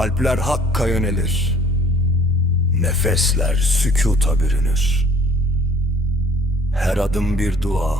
Kalpler hakka yönelir. Nefesler sükuta bürünür. Her adım bir dua,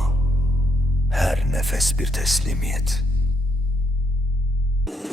her nefes bir teslimiyet.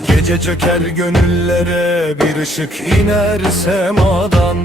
Gece çöker gönüllere bir ışık iner semadan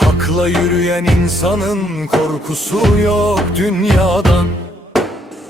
Hakla yürüyen insanın korkusu yok dünyadan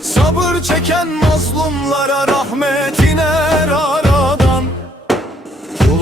Sabır çeken mazlumlara rahmet iner aradan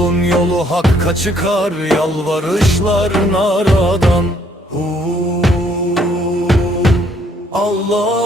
Kulun yolu hakka çıkar yalvarışlar naradan Hu, Allah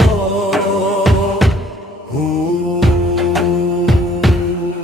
Hu.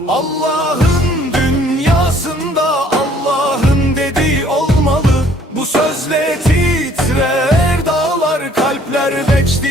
Allah'ın dünyasında Allah'ın dediği olmalı Bu sözle titrer dağlar kalpler vecd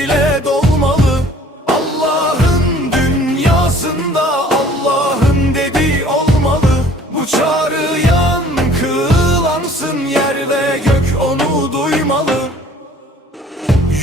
Bu çağrı yankılansın yer ve gök onu duymalı.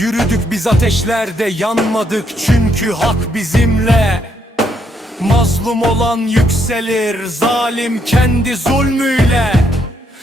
Yürüdük biz ateşlerde yanmadık çünkü hak bizimle. Mazlum olan yükselir, zalim kendi zulmüyle.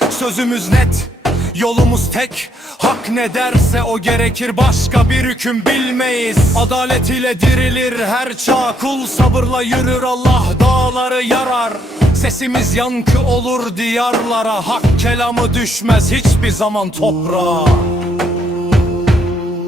Sözümüz net, yolumuz tek. Hak ne derse o gerekir, başka bir hüküm bilmeyiz. Adalet ile dirilir her çağ, kul sabırla yürür. Allah dağları yarar Sesimiz yankı olur diyarlara Hak kelamı düşmez hiçbir zaman toprağa.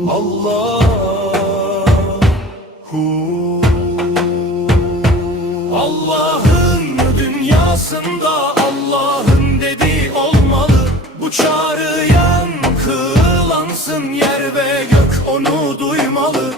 Allah Allah'ın dünyasında Allah'ın dediği olmalı. Bu çağrı yankılansın yer ve gök onu duymalı.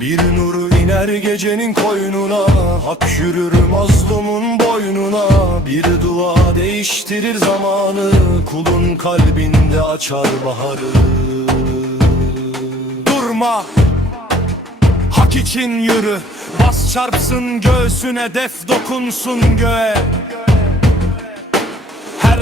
Bir nuru iner gecenin koynuna Hak yürür mazlumun boynuna. Bir dua değiştirir zamanı Kulun kalbinde açar baharı. Durma Hak için yürü. Bas çarpsın göğsüne def dokunsun göğe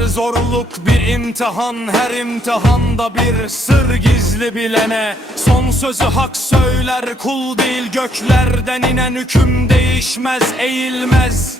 zorluk bir imtihan Her imtihanda bir sır gizli bilene. Son sözü hak söyler kul değil Göklerden inen hüküm değişmez eğilmez.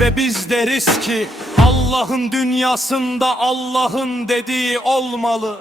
Ve biz deriz ki Allah'ın dünyasında Allah'ın dediği olmalı.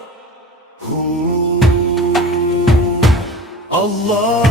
Allah.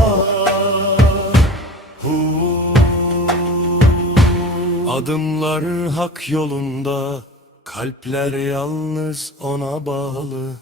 Hu. Adımlar hak yolunda Kalpler yalnız ona bağlı